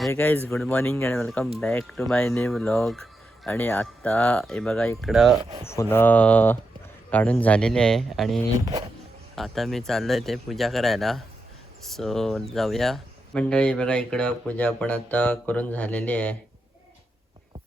Hey guys good morning and welcome back to my new blog आणि आत्ता हे बघा इकडं फुलं काढून झालेली आहे. आणि आता मी चाललो आहे ते पूजा करायला. सो जाऊया. मंडळी बघा इकडं पूजा पण आता करून झालेली आहे.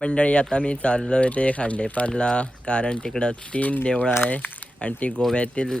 मंडळी आता मी चाललो आहे ते खांडेपालला. कारण तिकडं तीन देवळं आहे. आणि ती गोव्यातील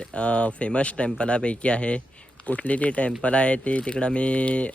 फेमस टेम्पलापैकी आहे. कुठली ती टेम्पल आहे ती तिकडं मी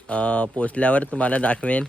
पोचल्यावर तुम्हाला दाखवेन.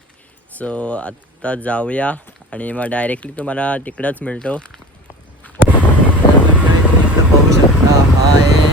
सो आत्ता जाऊया आणि मग डायरेक्टली तुम्हाला तिकडंच मिळतो तर मंडळी तुम्ही इकडं पाहू शकता हा आहे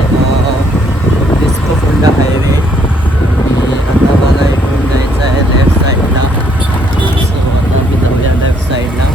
डिस्को फोंडा हायवे आणि आता मला इकडून जायचं आहे लेफ्ट साईडला सो आता आम्ही जाऊया लेफ्ट साईडला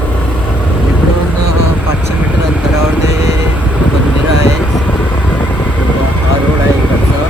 इकडून अ, पाचशे मीटर अंतरावर ते मंदिर आहे हा रोड आहे इकडचा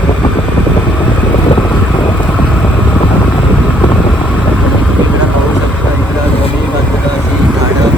इकडं पाहू शकता इकडं दोन्ही बाजूला अशी झाडं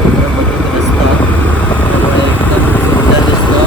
इकडं बघून रस्ता त्यामुळे एकदम सुंदर दिसतं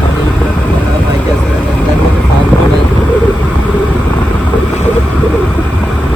आणि इकडं तुम्हाला पाहिजे असल्यानंतर फार्म पण आहे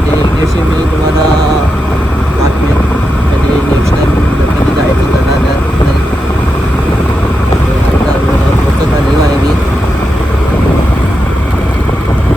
ते दिवशी मी तुम्हाला दाखवेन कधी नेक्स्ट टाइम कधी जायचं झालं तर नाही आता पोचत आलेलो आहे मी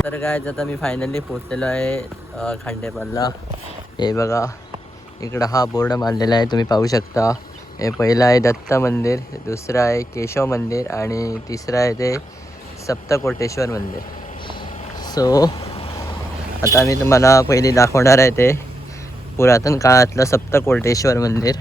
तर काय आता मी फायनली पोचलेलो आहे खांडेपालला हे बघा इकडं हा बोर्ड मारलेला आहे तुम्ही पाहू शकता. हे पहिलं आहे दत्त मंदिर दुसरं आहे केशव मंदिर आणि तिसरं आहे ते सप्तकोटेश्वर मंदिर. सो आता मी तुम्हाला पहिली दाखवणार आहे ते पुरातन काळातलं सप्तकोटेश्वर मंदिर.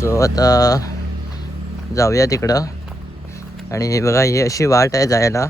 सो आता जाऊया तिकडं. आणि हे बघा ही अशी वाट आहे जायला.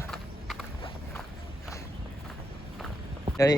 आणि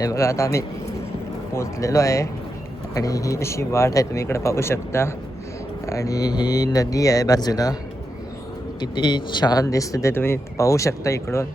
हे बघा आता आम्ही पोचलेलो आहे. आणि ही अशी वाट आहे तुम्ही इकडं पाहू शकता. आणि ही नदी आहे बाजूला. किती छान दिसतं ते तुम्ही पाहू शकता इकडून.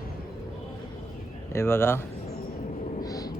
हे बघा.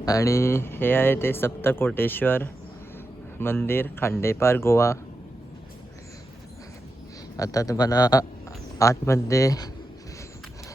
आणि हे आहे ते सप्तकोटेश्वर मंदिर खांडेपार गोवा. आता तुम्हाला आतमध्ये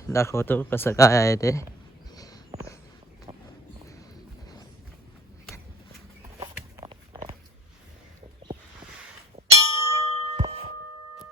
दाखवतो कसं काय आहे ते.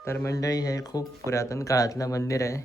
तर मंडळी हे खूप पुरातन काळातलं मंदिर आहे.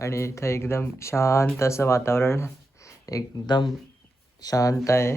आणि इथं एकदम शांत असं वातावरण एकदम शांत आहे.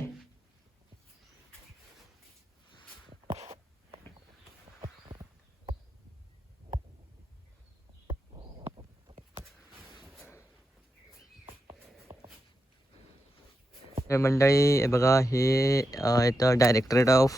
मंडळी बघा हे इथं डायरेक्टरेट ऑफ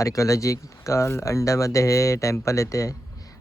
आर्किओलॉजिकल अंडरमध्ये हे टेम्पल येते.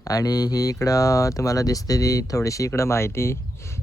आणि ही इकडं तुम्हाला दिसते ती थोडीशी इकडं माहिती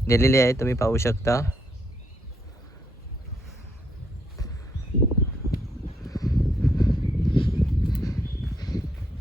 दिलेली आहे तुम्ही पाहू शकता.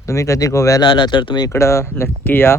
तुम्ही कधी गोव्याला आला तर तुम्ही इकडं नक्की या.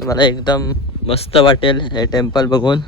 तुम्हाला एकदम मस्त वाटेल हे टेम्पल बघून.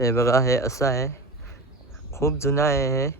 हे बघा हे असं आहे. खूप जुनं आहे हे.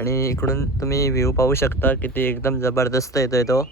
आणि इकडून तुम्ही व्ह्यू पाहू शकता किती एकदम जबरदस्त येतोय तो.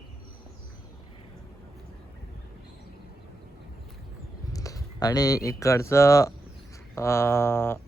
आणि इकडचं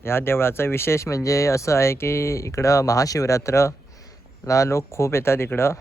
ह्या देवळाचं विशेष म्हणजे असं आहे की इकडं महाशिवरात्रला लोक खूप येतात इकडं.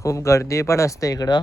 खूप गर्दी पण असते इकडं.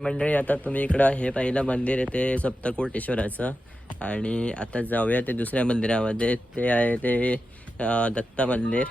मंडळी आता तुम्ही इकडं हे पाहिलं मंदिर आहे ते सप्तकोटेश्वराचं. आणि आता जाऊया ते दुसऱ्या मंदिरामध्ये. ते आहे ते दत्ता दत्त मंदिर.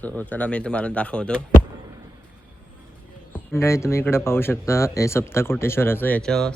सो चला मी तुम्हाला दाखवतो. मंडळी तुम्ही इकडं पाहू शकता हे सप्ताकोटेश्वराचं याच्या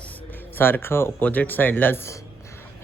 सारखं ऑपोजिट साईडलाच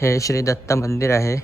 हे श्री दत्ता मंदिर आहे.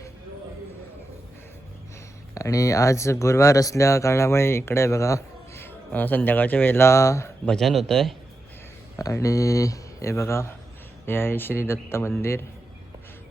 आणि आज गुरुवार असल्या कारणामुळे इकडे बघा संध्याकाळच्या वेळेला भजन होतं आहे आणि हे बघा हे आहे श्री दत्त मंदिर.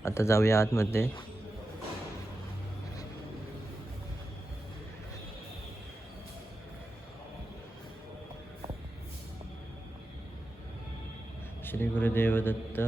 आता जाऊया आतमध्ये. श्री गुरुदेव दत्त.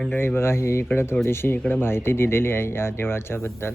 मंडळी बघा हे इकडं थोडीशी इकडं माहिती दिलेली आहे या देवळाच्या बद्दल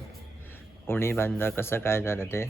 कोणी बांधला कसं काय झालं ते.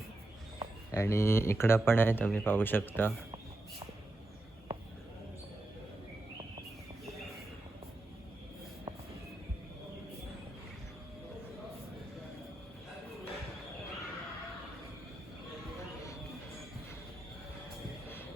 आणि इकडं पण आहे तुम्ही पाहू शकता.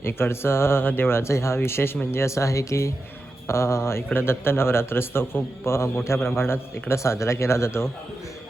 इकडचं देवळाचं हा विशेष म्हणजे असं आहे की इकडं दत्त नवरात्रोत्सव खूप मोठ्या प्रमाणात इकडं साजरा केला जातो.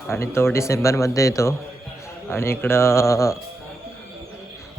आणि तो डिसेंबरमध्ये येतो. आणि इकडं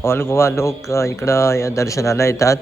ऑल गोवा लोक इकडं या दर्शनाला येतात.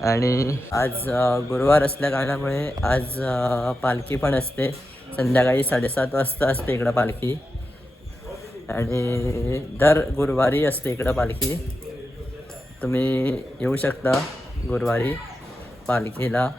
आणि आज गुरुवार असल्या कारणामुळे आज पालखी पण असते. संध्याकाळी साडेसात वाजता असते इकडं पालखी. आणि दर गुरुवारी असते इकडं पालखी. तुम्ही येऊ शकता गुरुवारी पालखीला.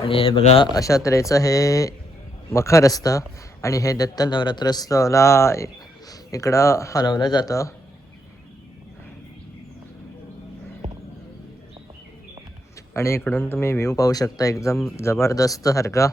आणि हे बघा अशा तऱ्हेचं हे मखर असतं. आणि हे दत्त नवरात्रोत्सवाला इकडं हलवलं जातं. आणि इकडून तुम्ही व्ह्यू पाहू शकता एकदम जबरदस्त सारखा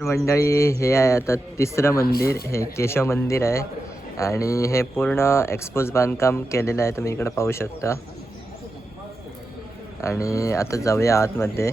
मंडळी हे आहे आता तिसरं मंदिर. हे केशव मंदिर आहे. आणि हे पूर्ण एक्सपोज बांधकाम केलेलं आहे. तुम्ही इकडे पाहू शकता. आणि आता जाऊया आतमध्ये.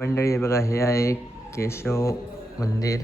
मंडळी हे बघा हे आहे केशव मंदिर.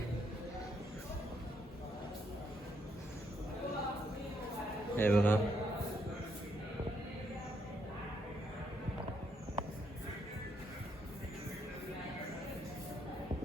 हे बघा.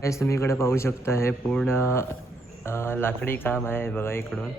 हेच तुम्ही इकडे पाहू शकता हे पूर्ण लाकडी काम आहे बघा इकडून.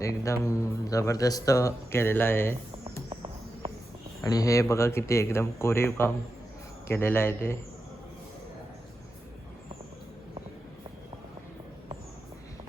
एकदम जबरदस्त केलेलं आहे आणि हे बघा किती एकदम कोरीव काम केलेलं आहे ते.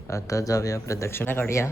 आता जाऊया प्रदक्षिणा काढूया.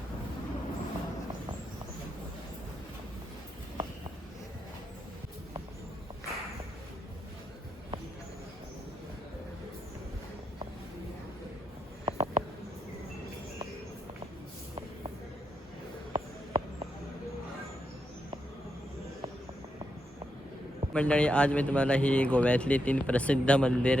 मंडळी आज मी तुम्हाला ही गोव्यातली तीन प्रसिद्ध मंदिर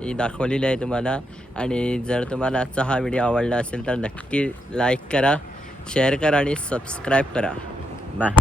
ही दाखवलेली आहे तुम्हाला. आणि जर तुम्हाला आजचा हा व्हिडिओ आवडला असेल तर नक्की लाईक करा शेअर करा आणि सबस्क्राईब करा. बाय